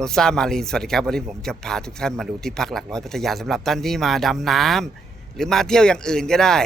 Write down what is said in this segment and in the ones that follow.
โรซ่ามารีนสวัสดีครับ วันนี้ผมจะพาทุกท่านมาดูที่พักหลักร้อยพัทยาสำหรับท่านที่มาดำน้ำหรือมาเที่ยวอย่างอื่นก็ได้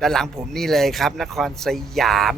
ด้านหลังผมนี่เลยครับ นครสยาม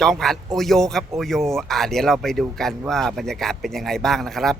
จองผ่านโอโยครับโอโย อ่าเดี๋ยวเราไปดูกันว่าบรรยากาศเป็นยังไงบ้างนะครับ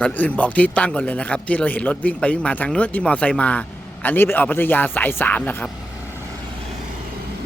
ก่อนอื่นบอกที่ตั้งก่อนเลยนะครับ ที่เราเห็นรถวิ่งไปวิ่งมาทางนู้นที่มอไซค์มา อันนี้ไปออกพัทยาสายสามนะครับ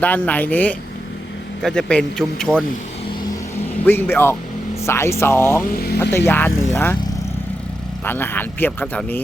ด้านในนี้ก็จะเป็นชุมชนวิ่งไปออก สายสองพัทยาเหนือร้านอาหารเพียบครับแถวนี้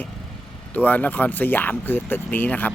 ตัวนครสยามคือตึกนี้นะครับ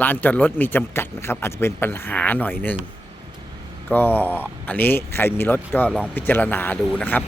ลานจอดรถมีจำกัดนะครับ อาจจะเป็นปัญหาหน่อยหนึ่งก็อันนี้ใครมีรถก็ลองพิจารณาดูนะครับ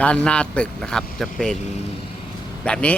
ด้านหน้าตึกนะครับจะเป็นแบบนี้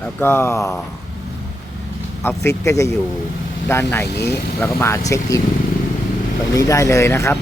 แล้วก็ออฟฟิศก็จะอยู่ ด้านในนี้เราก็มาเช็คอิน ตรงนี้ได้เลยนะครับ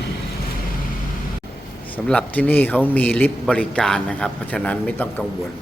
สำหรับที่นี่เขามีลิฟต์บริการนะครับ เพราะฉะนั้นไม่ต้องกังวล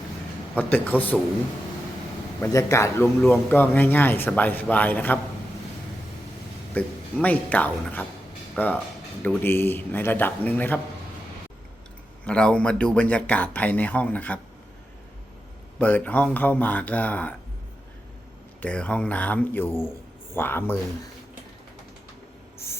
เพราะตึกเขาสูง บรรยากาศรวมๆก็ง่ายๆ สบายๆนะครับ ตึกไม่เก่านะครับ ก็ดูดีในระดับหนึ่งเลยครับ เรามาดูบรรยากาศภายในห้องนะครับ เปิดห้องเข้ามาก็ เจอห้องน้ำอยู่ ขวามือ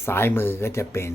ซ้ายมือก็จะเป็น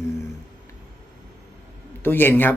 ตู้เย็นครับ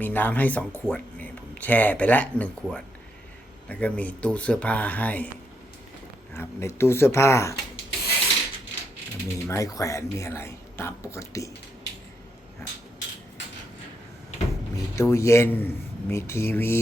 มีน้ำให้สองขวดนี่ผมแช่ไปแล้วหนึ่งขวด แล้วก็มีตู้เสื้อผ้าให้นะครับ ในตู้เสื้อผ้า มีไม้แขวนมีอะไร ตามปกติมีตู้เย็น มีทีวี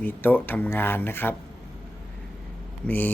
มีโต๊ะทำงานนะครับ มี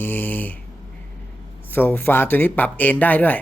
โซฟาตัวนี้ปรับเอนได้ด้วย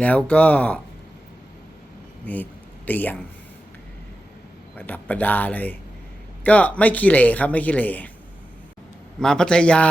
แล้วก็มีเตียง ประดับประดาอะไรก็ไม่ขี้เหร่ครับไม่ขี้เหร่มาพัทยา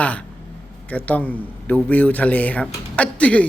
ก็ต้องดูวิวทะเลครับอะจืย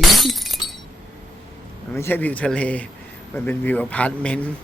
มันไม่ใช่วิวทะเล มันเป็นวิวอพาร์ตเมนต์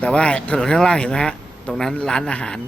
แต่ว่าถนนข้างล่างเห็นไหมฮะ ตรงนั้นร้านอาหาร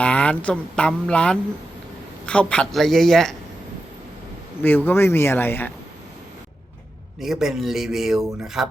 ร้านส้มตำร้านข้าวผัดอะไรเยอะแยะ วิวก็ไม่มีอะไรฮะ นี่ก็เป็นรีวิวนะครับ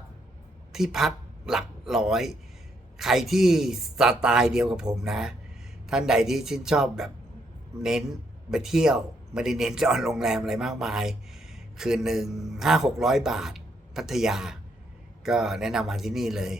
ที่พักหลักร้อย ใครที่สไตล์เดียวกับผมนะ ท่านใดที่ชื่นชอบแบบเน้นไปเที่ยว ไม่ได้เน้นจออนโรงแรมอะไรมากมาย คืนหนึ่งห้าหกร้อยบาท พัทยา ก็แนะนำมาที่นี่เลย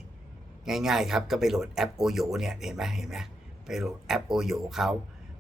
ง่ายๆครับ ก็ไปโหลดแอปโอโยเนี่ย เห็นไหมเห็นไหมไปโหลดแอปโอโยเขา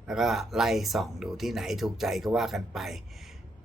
แล้วก็ไล่ส่องดูที่ไหนถูกใจก็ว่ากันไป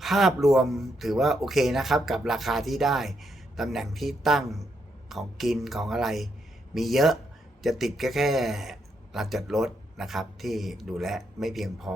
ภาพรวมถือว่าโอเคนะครับ กับราคาที่ได้ตำแหน่งที่ตั้งของกินของอะไร มีเยอะจะติดแค่แค่ลานจอดรถนะครับ ที่ดูแลไม่เพียงพอ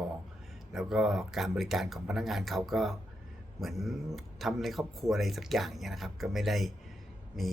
แล้วก็การบริการของพนักงานเขาก็เหมือนทำในครอบครัวอะไรสักอย่างเนี่ยนะครับ ก็ไม่ได้มี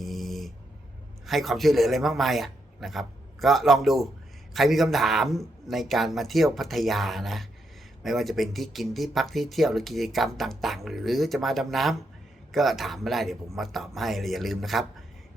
ให้ความช่วยเหลืออะไรมากมายอะนะครับ ก็ลองดูใครมีคำถามในการมาเที่ยวพัทยานะ ไม่ว่าจะเป็นที่กินที่พักที่เที่ยวหรือกิจกรรมต่าง ๆ หรือจะมาดำน้ำก็ถามมาได้เดี๋ยวผมมาตอบให้เลยอย่าลืมนะครับ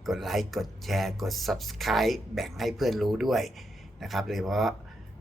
กดไลค์กดแชร์ กด subscribe แบ่งให้เพื่อนรู้ด้วยนะครับโดยเฉพาะ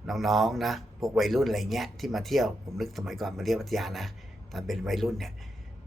น้องๆนะพวกวัยรุ่นอะไรเงี้ยที่มาเที่ยวผมนึกสมัยก่อนมาเที่ยวพัทยานะตอนเป็นวัยรุ่นเนี่ย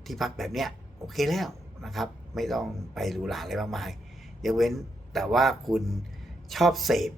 ที่พักแบบเนี้ยโอเคแล้วนะครับ ไม่ต้องไปหรูหราอะไรมากมายยกเว้นแต่ว่าคุณชอบเสพ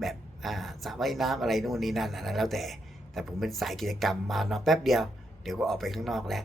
แบบอ่าสระว่ายน้ำอะไรนู่นนี่นั่นอันนั้นแล้วแต่ แต่ผมเป็นสายกิจกรรมมานอนแป๊บเดียว เดี๋ยวก็ออกไปข้างนอกแล้ว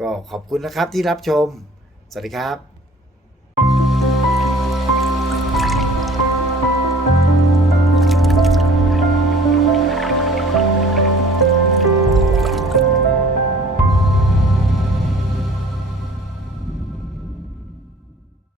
ก็ขอบคุณนะครับที่รับชม สวัสดีครับ